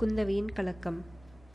குந்தவியின் கலக்கம்.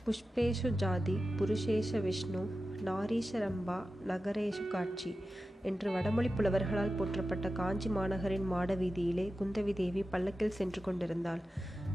புஷ்பேஷு ஜாதி புருஷேஷ விஷ்ணு நாரீஷரம்பா நகரேஷு காட்சி என்று வடமொழி புலவர்களால் போற்றப்பட்ட காஞ்சி மாநகரின் மாட வீதியிலே குந்தவி தேவி பல்லக்கில் சென்று கொண்டிருந்தாள்.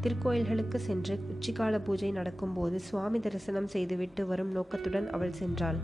திருக்கோயில்களுக்கு சென்று உச்சிகால பூஜை நடக்கும்போது சுவாமி தரிசனம் செய்துவிட்டு வரும் நோக்கத்துடன் அவள் சென்றாள்.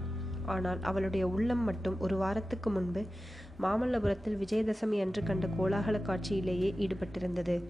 ஆனால் அவளுடைய உள்ளம் மட்டும் ஒரு வாரத்துக்கு முன்பு மாமல்லபுரத்தில் விஜயதசமி அன்று கண்ட கோலாகல காட்சியிலேயே ஈடுபட்டிருந்தது.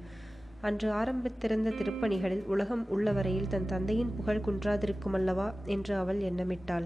அன்று ஆரம்பித்திருந்த திருப்பணிகளில் உலகம் உள்ளவரையில் தன் தந்தையின் புகழ் குன்றாதிருக்குமல்லவா என்று அவள் எண்ணமிட்டாள்.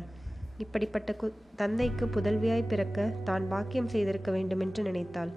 இப்படிப்பட்ட கு தந்தைக்கு புதல்வியாய் பிறக்க தான் பாக்கியம் செய்திருக்க வேண்டுமென்று நினைத்தாள்.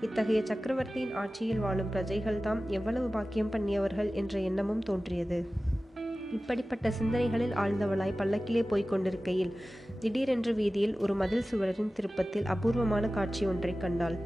இத்தகைய சக்கரவர்த்தியின் ஆட்சியில் வாழும் பிரஜைகள்தாம் எவ்வளவு பாக்கியம் பண்ணியவர்கள் என்ற எண்ணமும் தோன்றியது. இப்படிப்பட்ட சிந்தனைகளில் ஆழ்ந்தவளாய் பல்லக்கிலே போய்க் கொண்டிருக்கையில் திடீரென்று வீதியில் ஒரு மதில் சுவரின் திருப்பத்தில் அபூர்வமான காட்சி ஒன்றை கண்டாள்.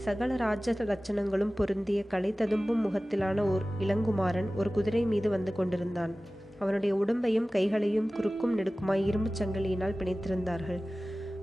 சகல ராஜ லட்சணங்களும் பொருந்திய கலை ததும்பும் முகத்திலான ஓர் இளங்குமாரன் ஒரு குதிரை மீது வந்து கொண்டிருந்தான். அவனுடைய உடம்பையும் கைகளையும் குறுக்கும் நெடுக்குமாய் இரும்புச் சங்கிலியினால் பிணைத்திருந்தார்கள்.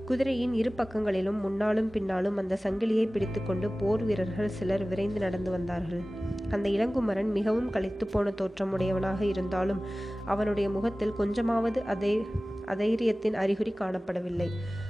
குதிரையின் இரு பக்கங்களிலும் முன்னாலும் பின்னாலும் அந்த சங்கிலியை பிடித்துக்கொண்டு போர் வீரர்கள் சிலர் விரைந்து நடந்து வந்தார்கள். அந்த இளங்குமரன் மிகவும் களைத்து போன தோற்றமுடையவனாக இருந்தாலும் அவனுடைய முகத்தில் கொஞ்சமாவது அதே அதைரியத்தின் அறிகுறி காணப்படவில்லை.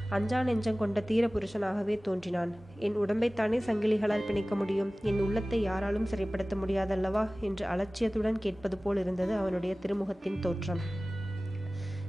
அஞ்சா நெஞ்சம் கொண்ட தீர புருஷனாகவே தோன்றினான். என் உடம்பைத்தானே சங்கிலிகளால் பிணைக்க முடியும்? என் உள்ளத்தை யாராலும் சிறைப்படுத்த முடியாதல்லவா? என்று அலட்சியத்துடன் கேட்பது போல் இருந்தது அவனுடைய திருமுகத்தின் தோற்றம்.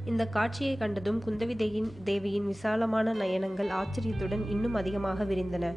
இந்த காட்சியை கண்டதும் குந்தவி தேயின் தேவியின் விசாலமான நயனங்கள் ஆச்சரியத்துடன் இன்னும் அதிகமாக விரிந்தன.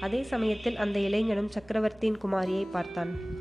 அதே சமயத்தில் அந்த இளைஞனும் சக்கரவர்த்தியின் குமாரியை பார்த்தான்.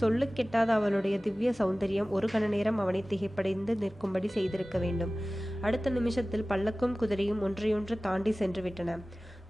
சொல்லு கெட்டாத அவளுடைய திவ்ய சௌந்தரியம் ஒரு கண நேரம் அவனை திகைப்படைந்து நிற்கும்படி செய்திருக்க வேண்டும். அடுத்த நிமிஷத்தில் பல்லக்கும் குதிரையும் ஒன்றையொன்று தாண்டி சென்று விட்டன.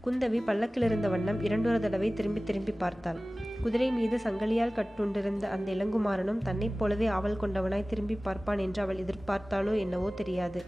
குந்தவி பல்லக்கிலிருந்த வண்ணம் இரண்டொரு தடவை திரும்பி திரும்பி பார்த்தாள். குதிரை மீது சங்கலியால் கட்டுண்டிருந்த அந்த இளங்குமாரனும் தன்னைப் போலவே ஆவல் கொண்டவனாய் திரும்பி பார்ப்பான் என்று அவள் எதிர்பார்த்தாளோ என்னவோ தெரியாது.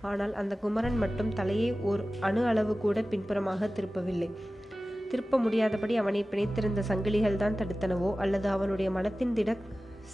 ஆனால் அந்த குமரன் மட்டும் தலையை ஓர் அணு அளவு கூட பின்புறமாக திருப்பவில்லை. திருப்ப முடியாதபடி அவனை பிணைத்திருந்த சங்கிலிகள் தான் தடுத்தனவோ அல்லது அவனுடைய மனத்தின் திட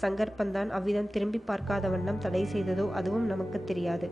சங்கற்பந்தான் அவ்விதம் திரும்பி பார்க்காத வண்ணம் தடை செய்ததோ அதுவும் நமக்கு தெரியாது.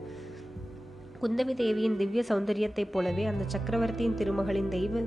குந்தவி தேவியின் திவ்ய சௌந்தரியத்தைப் போலவே அந்த சக்கரவர்த்தியின் திருமகளின் தெய்வ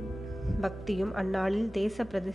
பக்தியும் அந்நாளில் தேச பிரதி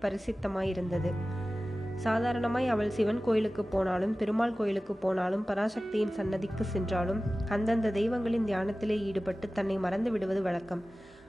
பரிசித்தமாயிருந்தது. சாதாரணமாய் அவள் சிவன் கோயிலுக்கு போனாலும் பெருமாள் கோயிலுக்கு போனாலும் பராசக்தியின் சன்னதிக்கு சென்றாலும் அந்தந்த தெய்வங்களின் தியானத்திலே ஈடுபட்டு தன்னை மறந்து விடுவது வழக்கம்.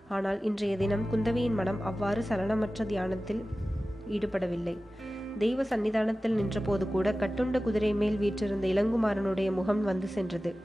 ஆனால் இன்றைய தினம் குந்தவையின் மனம் அவ்வாறு சலனமற்ற தியானத்தில் ஈடுபடவில்லை. தெய்வ சன்னிதானத்தில் நின்றபோது கூட கட்டுண்ட குதிரை மேல் வீற்றிருந்த இளங்குமாரனுடைய முகம் வந்து சென்றது.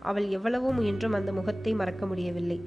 அவள் எவ்வளவோ முயன்றும் அந்த முகத்தை மறக்க முடியவில்லை.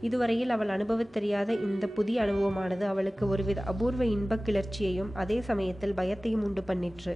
இதுவரையில் அவள் அனுபவத்தெரியாத இந்த புதிய அனுபவமானது அவளுக்கு ஒருவித அபூர்வ இன்பக் கிளர்ச்சியையும் அதே சமயத்தில் பயத்தையும் உண்டு பண்ணிற்று.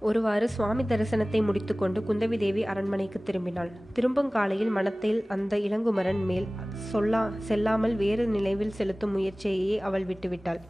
ஒருவாறு சுவாமி தரிசனத்தை முடித்துக்கொண்டு குந்தவி தேவி அரண்மனைக்கு திரும்பினாள். திரும்பும் காலையில் மனத்தில் அந்த இளங்குமரன் மேல் சொல்லா செல்லாமல் வேறு நினைவில் செலுத்தும் முயற்சியையே அவள் விட்டுவிட்டாள்.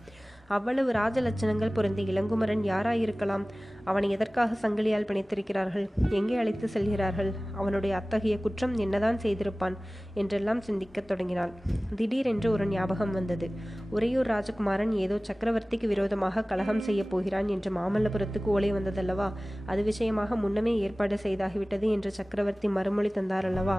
அவ்வளவு ராஜலட்சணங்கள் பொருந்திய இளங்குமரன் யாராயிருக்கலாம்? அவனை எதற்காக சங்கிலியால் பிணைத்திருக்கிறார்கள்? எங்கே அழைத்து செல்கிறார்கள்? அவனுடைய அத்தகைய குற்றம் என்னதான் செய்திருப்பான்? என்றெல்லாம் சிந்திக்கத் தொடங்கினாள் திடீரென்று ஒரு ஞாபகம் வந்தது. உறையூர் ராஜகுமாரன் ஏதோ சக்கரவர்த்திக்கு விரோதமாக கலகம் செய்யப் போகிறான் என்று மாமல்லபுரத்துக்கு ஓலை வந்ததல்லவா? அது விஷயமாக முன்னமே ஏற்பாடு செய்தாகிவிட்டது என்று சக்கரவர்த்தி மறுமொழி தந்தாரல்லவா?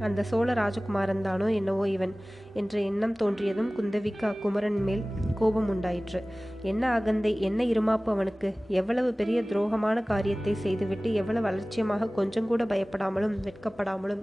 அந்த சோழ ராஜகுமாரன் தானோ என்னவோ இவன் என்ற எண்ணம் தோன்றியதும் குந்தவிக்கு அக்குமரன் மேல் கோபம் உண்டாயிற்று. என்ன அகந்தை என்ன இருமாப்பு அவனுக்கு? எவ்வளவு பெரிய துரோகமான காரியத்தை செய்துவிட்டு எவ்வளவு அலட்சியமாக கொஞ்சம் கூட பயப்படாமலும் வெட்கப்படாமலும்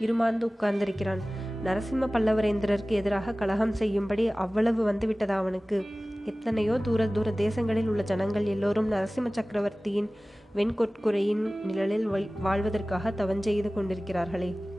இருமாந்து உட்கார்ந்திருக்கிறான். நரசிம்ம பல்லவரேந்திரருக்கு எதிராக கலகம் செய்யும்படி அவ்வளவு வந்துவிட்டதா அவனுக்கு? எத்தனையோ தூர தூர தேசங்களில் உள்ள ஜனங்கள் எல்லோரும் நரசிம்ம சக்கரவர்த்தியின் வெண்கொட்குறையின் நிழலில் வாழ்வதற்காக தவஞ்செய்து கொண்டிருக்கிறார்களே.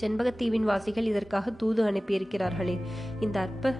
செண்பகத்தீவின் வாசிகள் இதற்காக தூது அனுப்பியிருக்கிறார்களே. இந்த அற்ப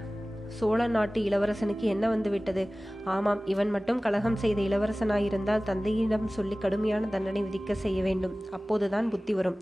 சோழ நாட்டு இளவரசனுக்கு என்ன வந்துவிட்டது? ஆமாம் இவன் மட்டும் கலகம் செய்த இளவரசனாயிருந்தால் தந்தையிடம் சொல்லி கடுமையான தண்டனை விதிக்க செய்ய வேண்டும். அப்போதுதான் புத்தி வரும்.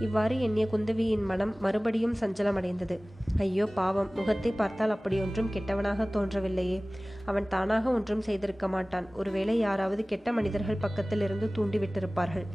இவ்வாறு எண்ணிய குந்தவியின் மனம் மறுபடியும் சஞ்சலமடைந்தது. ஐயோ பாவம். முகத்தை பார்த்தால் அப்படி ஒன்றும் கெட்டவனாக தோன்றவில்லையே. அவன் தானாக ஒன்றும் செய்திருக்க மாட்டான். ஒருவேளை யாராவது கெட்ட மனிதர்கள் பக்கத்தில் இருந்து தூண்டிவிட்டிருப்பார்கள்.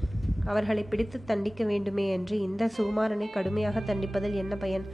அவர்களை பிடித்து தண்டிக்க வேண்டுமே என்று இந்த சுகுமாரனை கடுமையாக தண்டிப்பதில் என்ன பயன்?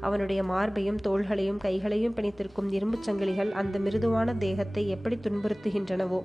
அவனுடைய மார்பையும் தோள்களையும் கைகளையும் பிணைத்திருக்கும் இரும்புச் சங்கிலிகள் அந்த மிருதுவான தேகத்தை எப்படி துன்புறுத்துகின்றனவோ?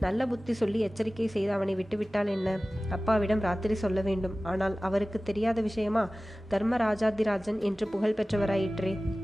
நல்ல புத்தி சொல்லி எச்சரிக்கை செய்து அவனை விட்டுவிட்டால் என்ன? அப்பாவிடம் ராத்திரி சொல்ல வேண்டும். ஆனால் அவருக்கு தெரியாத விஷயமா? தர்மராஜாதிராஜன் என்று புகழ் பெற்றவராயிற்றே.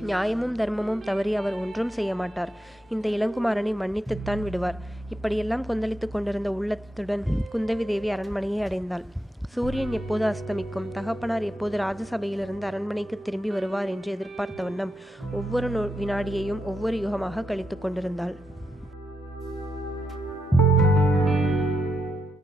நியாயமும் தர்மமும் தவறி அவர் ஒன்றும் செய்ய மாட்டார். இந்த இளங்குமாரனை மன்னித்துத்தான் விடுவார். இப்படியெல்லாம் கொந்தளித்துக் கொண்டிருந்த உள்ளத்துடன் குந்தவி தேவி அரண்மனையை அடைந்தாள். சூரியன் எப்போது அஸ்தமிக்கும்? தகப்பனார் எப்போது ராஜசபையிலிருந்து அரண்மனைக்கு திரும்பி வருவார் என்று எதிர்பார்த்த வண்ணம் ஒவ்வொரு நொ- வினாடியையும் ஒவ்வொரு யுகமாக கழித்துக் கொண்டிருந்தாள்.